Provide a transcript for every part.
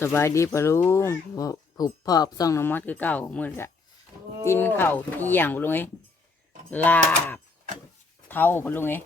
สบายดีปะลุงผูกพอบซ่องน้ำมัดคือเก่ามือจะกินข้าวทุกอย่างปะลุงเอ้ยลาบเท่าปะลุงเอ้ย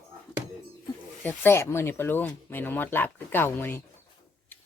แซ่บๆมือนี่ปะลุงแม่น้องมอดลาบคือเก่ามือนี่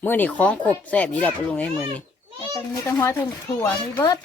มือนี่คล้องขบแซ่บดีแล้วปะลุงเอ้ยมือนี่แต่ตรงนี้ต้องหัวถึงถั่วมีเบิด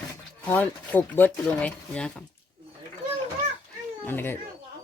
ฮอนขบเบิดปะลุงเอ้ยนี่นะครับมันนี่ก็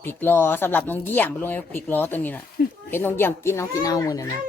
พริกล้อสำหรับน้องเยี่ยมปะลุงเอ้ยพริกล้อตัวนี้น่ะเห็นน้องเยี่ยมกินน้องกินเอามือนี่นะ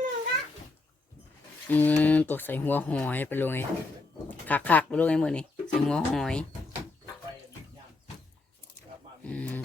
อืมตัวใส่หัวหอยปะลุงเอ้ยคักๆปะลุงเอ้ยมือนี่ใส่หัวหอยอืม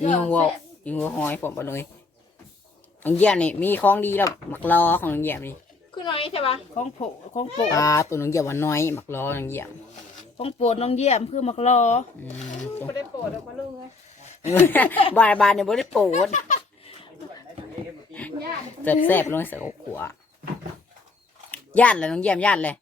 มีหัวมีหัวหอยผมไปเลยน้องเยี่ยมนี่มีของดีแล้วหมักลอของน้องเยี่ยมนี่คือน้อยใช่ปะของโผของโปปลาตัวน้องเยี่ยมว่าน้อยหมักลอน้องเยี่ยมของโปรดน้องเยี่ยมคือมักรออืมไม่ได้โปรดออกมาลุงเลยบานบานเนี่ยบ่ได้โปรดย่าแซ่บแซ่บๆลงใส่ขว ย่านเลยน้องเยี่ยมย่านเลย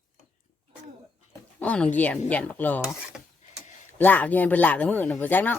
อ๋อน้องเยี่ยมย่านหมักลอลาบยังเป็นลาบแต่มือน่ะบ่จักเนาะ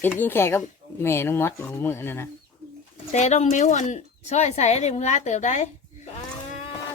เฮ็ดกินแค่กับแม่น้องมดมือนั่นนะแต่ต้องมิ้วอันช่อยใส่ได้มึงลาเติบได้ปลา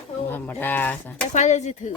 ทูธรรมดาซะแต่ฟ้าจะสิถือ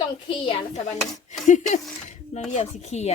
ต้องเขี่ยนะสบันนี้น้องเยี่ยมสิเขีย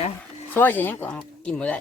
ซอยใส่หยังก็กินบ่ได้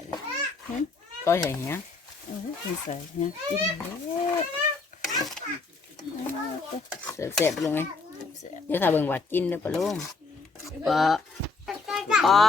ซอยใส่หยังเออมีใส่นะกินแล้ว แซ่บๆลงไหมเดี๋ยวถ้าเบิ่งว่ากินเด้อปะลุงปลาปลา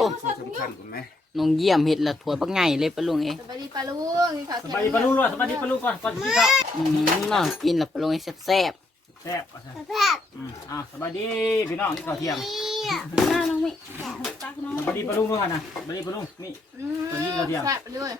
ตัวสำคัญคุณไหมน้องเยี่ยมเห็ดละถั่วปักไงเลยปะลุงเอ้สบันนี้ปลาลุงนี่ค่ะสบายดีปลาลูกด้วยสบายดีปลาลูกก่อนก่อนจะกินข้าวอืมน้องกินละปะลุงเอ้แซ่บแซ่บอะใช่อืมอ่าสบายดีพี่น้องที่ข้าวเที่ยงหน้าน้องมิตักน้องสบายดีปลาลูกด้วยกันนะสบายดีปลาลูกนี่ตัวนี้เราเทียมแซ่บไปด้วย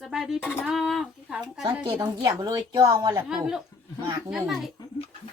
สบายดีพี่น้องกินข้าวกันๆสังเกตน้องเยี่ยมไปเลยจ้องว่าแหละมาปู่พี่ลูกหมากหนึ่ง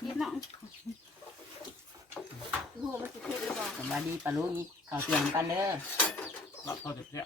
กินน้องหัวมันสิเผ็ดหรือเปล่าสบายดีปะลุงอีกข้าวเตียงกันเด้อเราเขาจะแซ่บ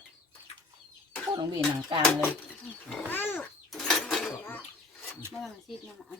โอ้น้องบีหนังกลางเลยไม่มาซีดมาอัน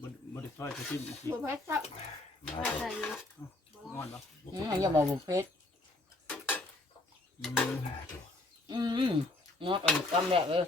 บนบนซอยจะจิ้มอีกทีหัวเผ็ดซับว่าใส่อยู่งอนปะอืมอย่าบอกบุฟเฟ่ต์อืมอืม นอกจากกำแรกเลย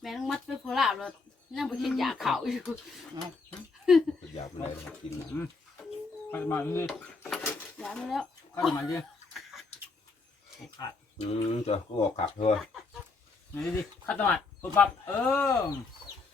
แม่ต้องมัดไปโพลาบแล้วนั่งไปกินยาเขาอยู่อยากอะไรมากินนะข้าวจะมาเลยยาไม่แล้วข้าวจะมาเลยขาดอืมจ้ะก็ออกขับเถอะนี่ดิข้าวตมัดปุ๊บปั๊บเออ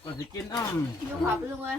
ก่อนจะกินอ้อมยกขาไปลุงเลย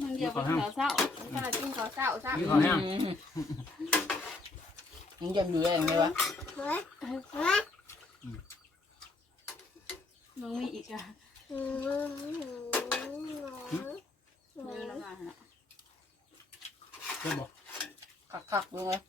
มึงเดียวไปกินข้าวเช้าขนาดกินข้าวเช้าซับกินข้าวแห้ง อืมน้องเยี่ยมดูแลยังไงวะน้องมีอีกอะเดินมาหาเพื่อนบอกคักๆลุงเลย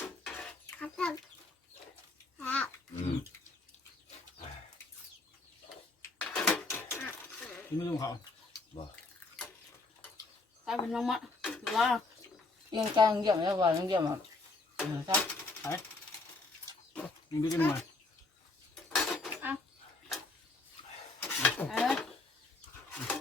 อืมกินไม่รู้เขาตายเป็นน้องมัดหรือว่ายังกลางเยี่ยมแล้วว่าน้องเยี่ยมอะเออครับ ยังดูกันหน่อยเออ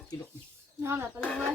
กินลูกนอนหลับไปลุงเลย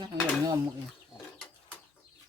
น้องเยี่ยมเงือมมือ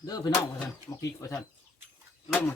เด้อพี่น้องว่าท่านมาพริกว่าท่านลองม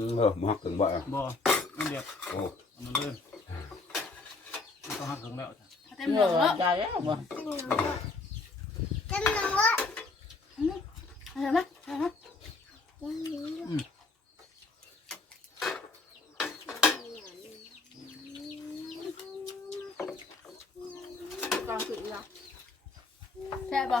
แซ่บป่ะ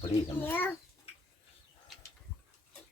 พอดีทำไม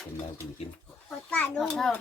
เห็นแล้วคุณกินรสชาติ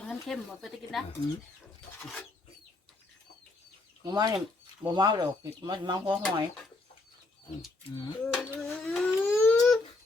มันเข้มหมดไปตะกินนะบ่มาเนี่ยบ่มาดอกผิดมันมังพอหอยอืม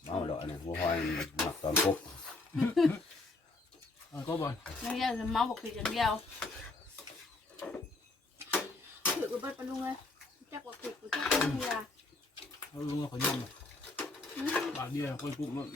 เมาดอกอันนี้บัวหอยหมักตอนกบเอาก็บ่อยน้องเยี่ยมเมาบอกผิดอย่างเดียวถือกูเบิดไปลุงเลย จักว่าผิดกูจักเฮียเอาลุงก็ขอยำบาดเดียวคนปลูกมัน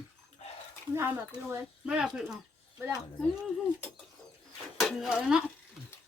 นอนหลับไปลุงเลยไม่อยากผิดหรอกไม่ได้เหนื่อยเนาะ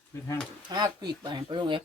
เป็นแห้งหาปีกไปไปลงเอ้ย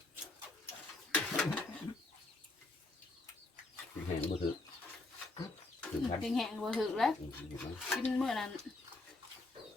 กินแห้งบ่ถือถือกันเป็นแห้งบัวถึกแล้วกินเมื่อนั้น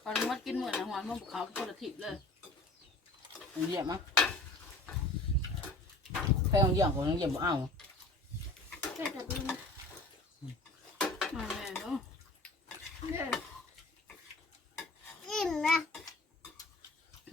ตอนน้องมัดกินเมือนอาหารมันบุกเขาคนละทิพย์เลยเยี่ยมมั้ง ของเยี่ยมของเยี่ยมบ่เอาแค่จะดูมาแม่เนาะเนี่ยอิ่มนะ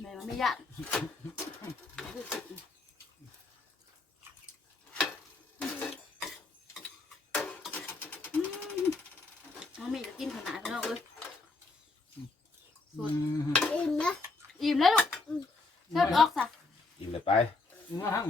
แม่มันไม่ยากมันมีจะกินขนาดนั้นเลยอืมอิ่มนะอิ่มแล้วลูกเลิกออกซะกินเลยไปงอหั่ง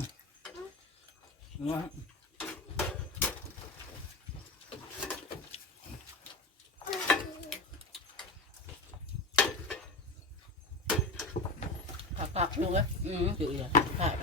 งอหั่งผักผักลูกเอ้ยอืมจืดเลยใช่ไป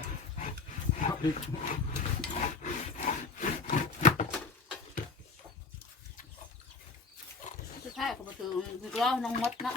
พริกสุดท้ายก็มาถึงอีกรอบน้องมดนะ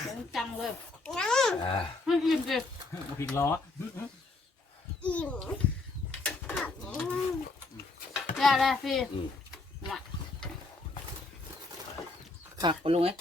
เสียงจังเลยอ่าไม่อิ่มเลยพริกล้ออิ่มขับนี่ ยาได้พี่ผักไปลุงเอ้ย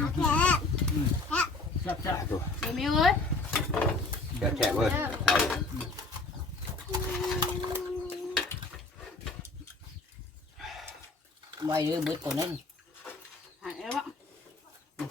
โอเคแซ่บแซ่บตัวเดี๋ยวมีเอ้ยแฉะแฉะเว้ยเอาไว้เด้อเบิดตัวนั้นหายแล้วอะ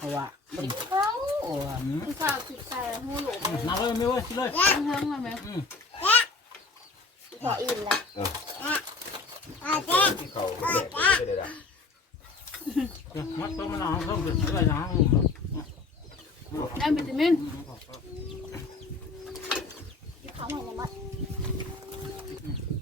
เพราะว่าบ่ได้เขาโอ้อืมพี่ข้าวติดใส่หูหลูกน้ำเลยไม่เว้ยชิเลยเฮิงเลยไหมพออิ่มแล้วอะแจ๊ ที่เขาเด็ดไม่ได้ละ มัดตัวมันหนาวเพิ่มขึ้นเลยนะได้วิตามินเขาไม่ได้หมด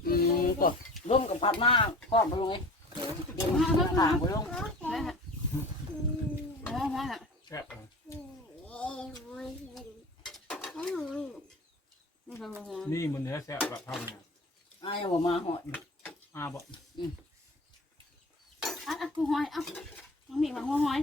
อืมก็ร่วมกับผัดมาพร้อมไปลุงเอ้ยเดี๋ยวมันจะถางไปลุงได้ฮะโอ้โหฮะแซ่บนี่คือหัวนี่มันเนื้อแซ่บแบบทำเนี่ยอ้ายบ่มาหอดอาบอกอะอะกูหอยอะ น้องมีกับหัวหอย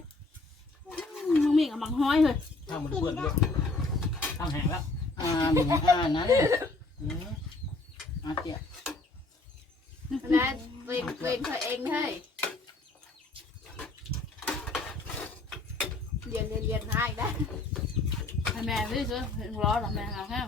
น้องมีกับบังหอยเลยถ้ามันเปื้อนด้วยตั้งแห้งแล้วอ่าบ่อ่านั้นอืมอ่าเตี้ยนะเป็นเป็นตัวเองเฮ้ยเรียนเรียนเรียนให้ได้ให้แม่พี่ซื้อเห็นร้อนหรอแม่เอาแค่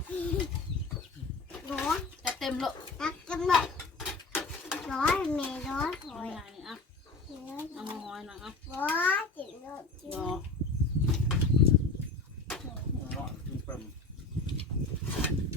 ร้อนจะเต็มเลยนักกันแบบร้อนเมย์ร้อนหอย นี่อะเอาหัวหอยหน่อยอะร้อนจิ๋วร้อนรอ ร้อนจนเปิ่ม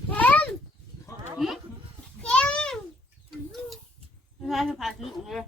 เข้มเข้ม ไม่ใช่คือผ่าถึงเลย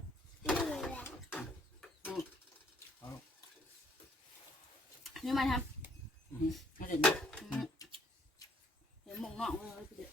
นี่มาท ให้เด็ดำเห็นหมองนอกเลยเด็ด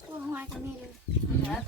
ตัวหัวจะมีเลย แล้ว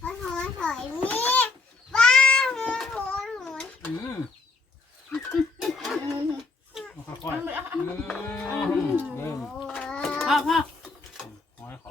หอยหอยหอยมีว้าหอยหอยหอย อืม ค่อพ่อพ่อหอยเขา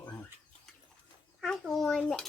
ให้หอยเนี่ย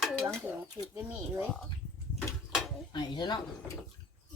เสียงเสียงผิดได้มีเลยไอ้ซะเนาะ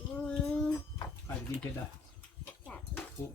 อืมใครกินเผ็ดได้ปุ๊บ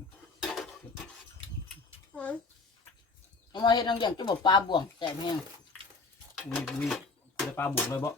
เอามาเฮ็ดน้องเยี่ยมจะบอกปลาบ่วงแซ่บแฮงนี่นี่จะปลาบวกเลยบ่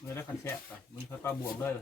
เลยได้คันแซ่บไปมึงเคยปลาบวกเลย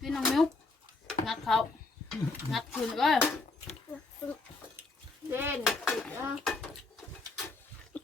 พี่น้องมิ้วงัดเขางัดคืนเลยเล่นผิดอะ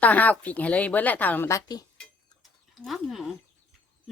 ตาหาวผิกให้เลยเบิดแล้วทางมันตักที่งัดหนู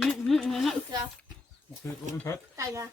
นี่นี่นี่เจ้าคือมันเผ็ดไก่ละ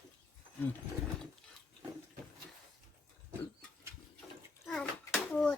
อะพูด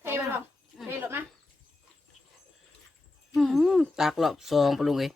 เทไปหรอเทหรอนะอืม ตากรอบสองไปลุงเอ้ย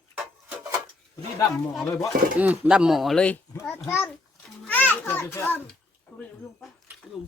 นี่ดำหมอเลยบ่อืมดำหมอเลยเริ่มต้นให้หอยต้มลุงลุงปะลุง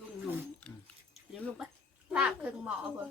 ลุงลุงเดี๋ยวลุงปะลากครึ่งหมอเพิ่น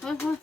เฮ้ยเฮ้ย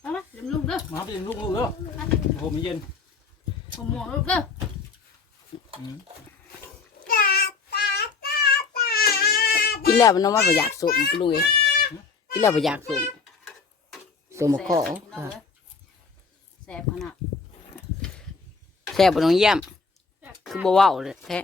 เอาละเดี๋ยวลุงเด้อมาเป็นลูกลูกเด้อโอ้มันเย็นผมหมอลุงเด้อตาตาตาตา กินแล้วมันน้องว่าบ่อยากสมไปลุงเอ้ยกินแล้วบ่อยากสมสมบ่ขอเอาเลยแสบขนาดแซ่บบ่น้องเยี่ยม คือบ่เว้าเลยแท้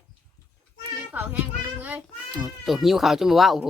มีเขาแห้งก็ลุงเอ้ยตัวหิวเขาวจนบ่เว้าโอ้โห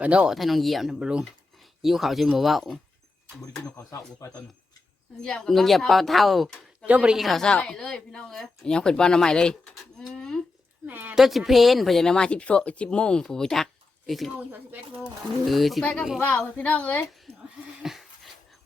กระโดดให้น้องเยี่ยมนะบ่ลุงหิวเขาวจนบ่เว้าบริกินของเขาวเศร้าบ่ไปตอนนั้นน้องเยี่ยมเป่าเท่าเจ้าบ่ได้กินข้าวเช้าไปเลยพี่น้องเอ้ยยังเพิ่นป้อนน้ำใหม่เลยอืมแม่ ตัวสิเพนเพิ่นจะได้มา10โซ10โมงผู้บ่จักคือสิโมงถึงสิบเอ็ดโมงเออสิไปกับผู้บ่าวพี่น้องเอ้ย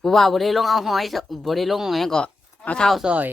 ผู้ว่าบ่ได้ลงเอาหอยซะบ่ได้ลงหยังก็เอาเท่าซอย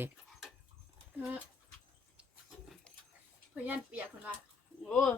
อืมเพื่อนเปียกคนว่าโอ้ย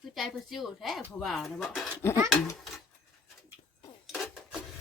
คือใจเพื่อซิวแท้ผู้บ่าวนะบอก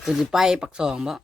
เพิ่นสิไปปักซองบ่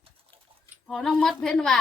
พอน้องมดเพ้นว่า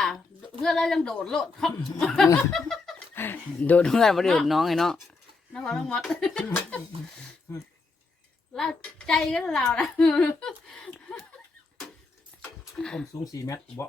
เพื่อนแล้วยังโดดโลดครับ โดดเฮือนบ่ได้โดดน้องไอ้เนาะนะพอน้องมดเราใจกันเรานะผมสูงสี่เมตรบ่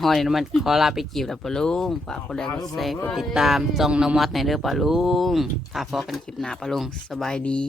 ฮอดนี่มันขอลาไปกินแล้วปะลุงฝากกดไลค์กดแชร์กดติดตามช่องน้องมอสในเด้อปะลุงถ้าพอกันคลิปหน้าปะลุงสบายดี